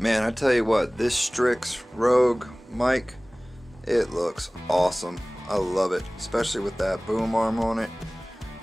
Man, I tell you what, this Strix Rogue mic, it looks awesome. I love it, especially with that boom arm on it.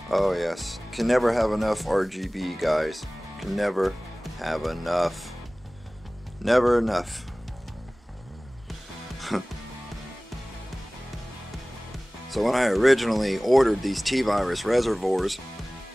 Oh yes, can never have enough RGB guys. Can never have enough. Never enough. so when I originally ordered these T-Virus reservoirs,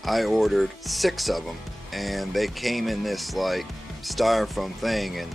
I ordered six of them and they came in this like styrofoam thing and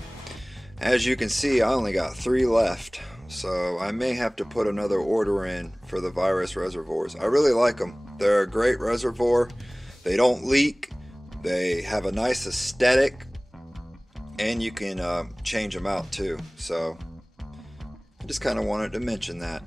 as you can see I only got three left so I may have to put another order in for the virus reservoirs. I really like them. They're a great reservoir. They don't leak. They have a nice aesthetic and you can uh, change them out too. So I just kind of wanted to mention that.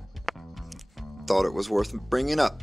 Thought it was worth bringing up.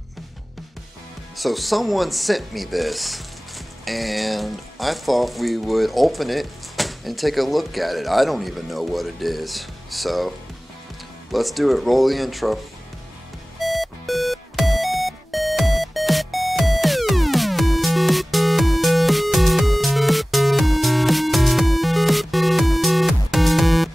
So someone sent me this and I thought we would open it and take a look at it. I don't even know what it is. So let's do it. Roll the intro.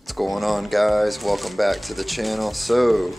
What's going on guys? Welcome back to the channel. So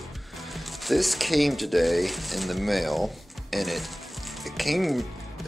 this came today in the mail and it it came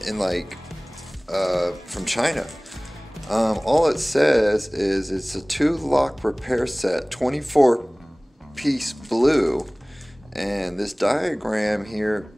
in like uh, from China. Um, all it says is it's a two lock repair set, 24 piece blue, and this diagram here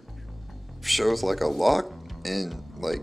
shows like a lock and like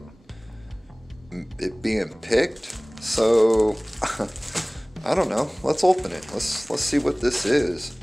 it being picked. So I don't know. Let's open it. Let's let's see what this is.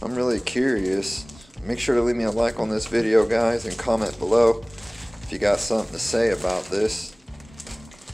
I'm really curious. Make sure to leave me a like on this video, guys, and comment below you got something to say about this.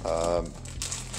Um,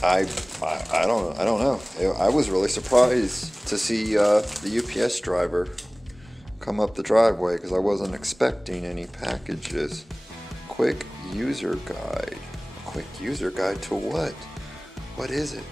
I, I, I don't I don't know. I was really surprised to see uh, the UPS driver come up the driveway because I wasn't expecting any packages. Quick user guide. Quick user guide to what? What is it?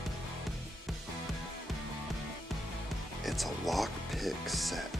It's a lockpick set.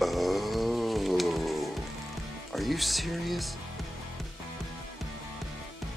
Oh. Are you serious?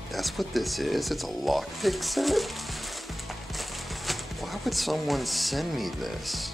That's what this is? It's a lockpick set? Why would someone send me this?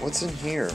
What's in here?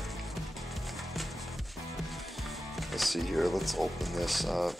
Let's see here. Let's open this up.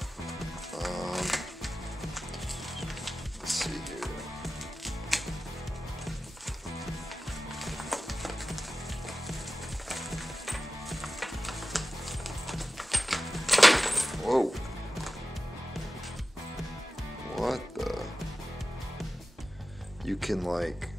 You can like,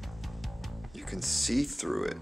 you can see through it.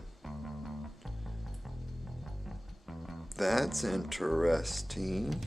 That's interesting.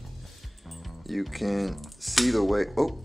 You can see the way, oh,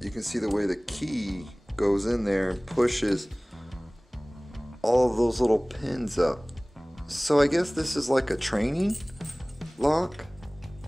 you can see the way the key goes in there and pushes all of those little pins up. So I guess this is like a training lock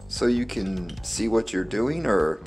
so you can see what you're doing or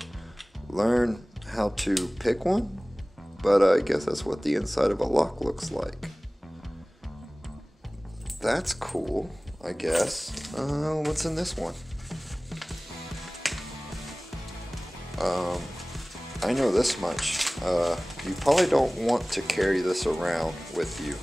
learn how to pick one. But I guess that's what the inside of a lock looks like. That's cool, I guess. Uh, what's in this one? Um, I know this much. Uh, you probably don't want to carry this around with you.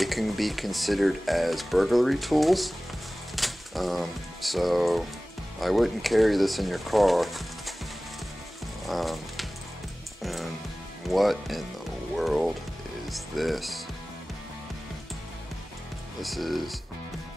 It can be considered as burglary tools. Um, so I wouldn't carry this in your car. Um, and what in the world is this? This is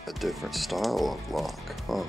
a different style of lock, huh?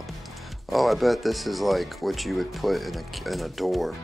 Oh, I bet this is like what you would put in a, in a door.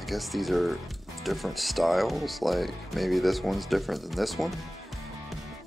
I guess these are different styles, like maybe this one's different than this one.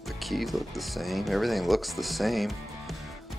The keys look the same, everything looks the same.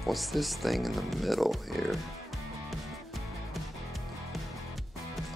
What's this thing in the middle here?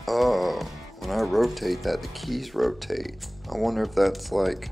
Oh, when I rotate that, the keys rotate. I wonder if that's like,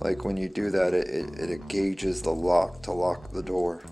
like when you do that, it, it, it gauges the lock to lock the door.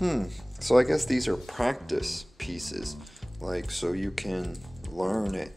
Hmm, so I guess these are practice pieces, like so you can learn it.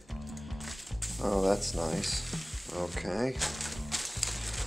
Oh, that's nice. Okay.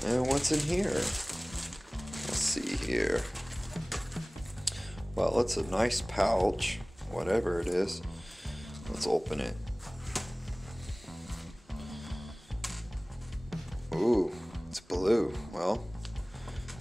And what's in here? Let's see here. Well, it's a nice pouch, whatever it is. Let's open it. Ooh, it's blue. Well,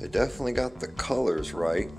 they definitely got the colors right.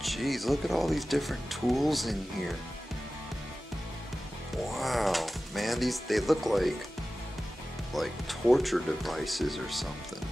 Jeez, look at all these different tools in here. Wow, man, these they look like like torture devices or something.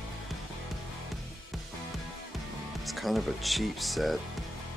It's kind of a cheap set.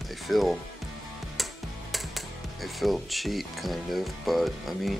They feel they feel cheap kind of, but I mean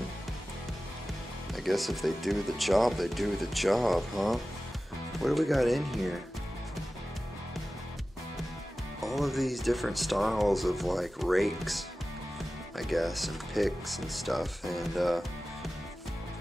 I guess if they do the job, they do the job, huh? What do we got in here? All of these different styles of like rakes, I guess, and picks and stuff, and uh,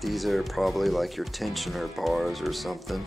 these are probably like your tensioner bars or something.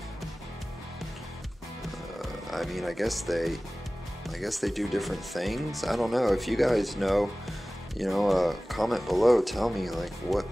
Uh, I mean, I guess they, I guess they do different things. I don't know. If you guys know, you know, uh, comment below. Tell me like what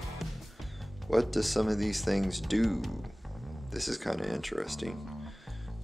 what do some of these things do? This is kind of interesting.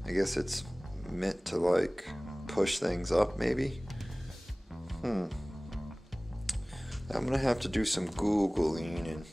I guess it's meant to like push things up maybe? Hmm. I'm gonna have to do some Googling and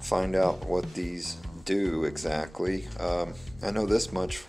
find out what these do exactly. Um, I know this much.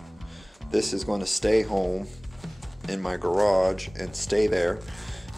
This is going to stay home in my garage and stay there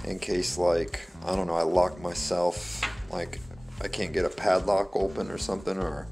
in case like, I don't know, I lock myself like I can't get a padlock open or something or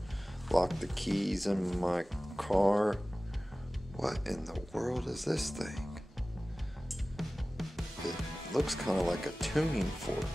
lock the keys in my car. What in the world is this thing? It looks kind of like a tuning fork,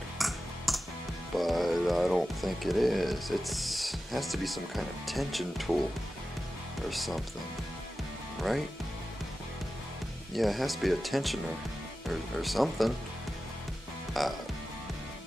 but I don't think it is. It's has to be some kind of tension tool or something, right? Yeah, it has to be a tensioner or, or something. Uh,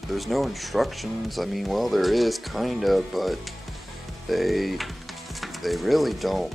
there's no instructions. I mean, well, there is kind of, but they they really don't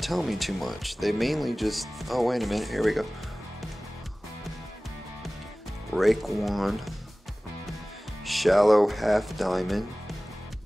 tell me too much. They mainly just, oh, wait a minute, here we go. Rake 1, shallow half diamond,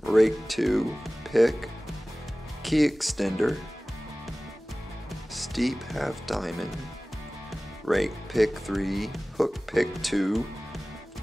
rake 2, pick, key extender, steep half diamond, rake pick 3, hook pick 2,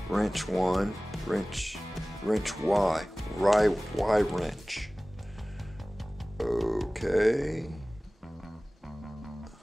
wrench 1, wrench, wrench Y, Y, Y wrench. Okay.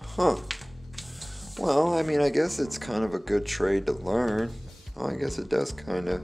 Huh. Well, I mean, I guess it's kind of a good trade to learn. Oh, I guess it does kind of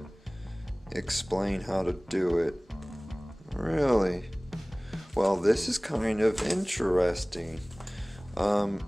explain how to do it. Really? Well, this is kind of interesting. Um,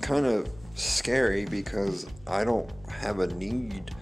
kind of scary because I don't have a need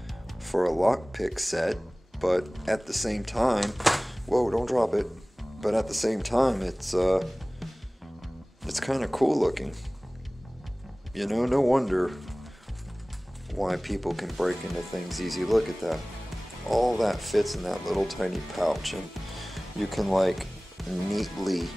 for a lockpick set, but at the same time, whoa, don't drop it. But at the same time, it's uh, it's kind of cool looking. You know, no wonder why people can break into things easy. Look at that. All that fits in that little tiny pouch, and you can like neatly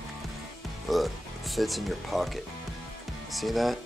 uh, fits in your pocket. See that?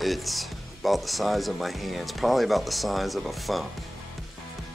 It's about the size of my hands, probably about the size of a phone.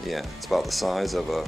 Yeah, it's about the size of a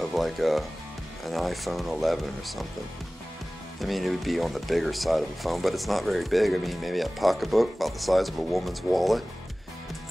of like a an iPhone 11 or something. I mean, it would be on the bigger side of a phone, but it's not very big. I mean, maybe a pocketbook about the size of a woman's wallet.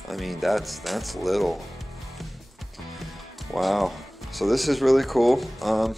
I mean, that's that's little. Wow. So this is really cool. Um,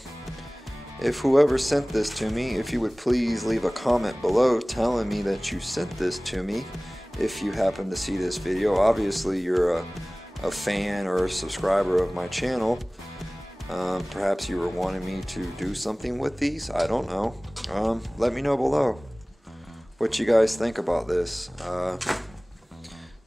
if whoever sent this to me, if you would please leave a comment below telling me that you sent this to me. If you happen to see this video, obviously you're a a fan or a subscriber of my channel. Um, perhaps you were wanting me to do something with these. I don't know. Um, let me know below what you guys think about this. Uh,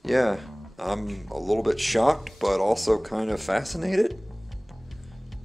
yeah, I'm a little bit shocked, but also kind of fascinated.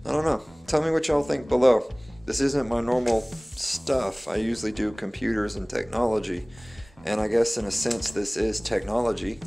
I don't know. Tell me what y'all think below. This isn't my normal stuff. I usually do computers and technology. And I guess in a sense this is technology.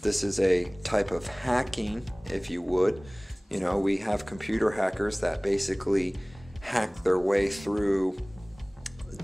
This is a type of hacking, if you would. You know, we have computer hackers that basically hack their way through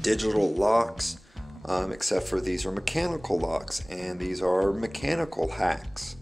digital locks, um, except for these are mechanical locks, and these are mechanical hacks,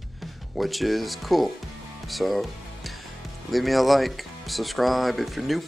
which is cool. So, leave me a like, subscribe if you're new.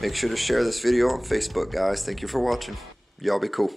Make sure to share this video on Facebook, guys. Thank you for watching. Y'all be cool.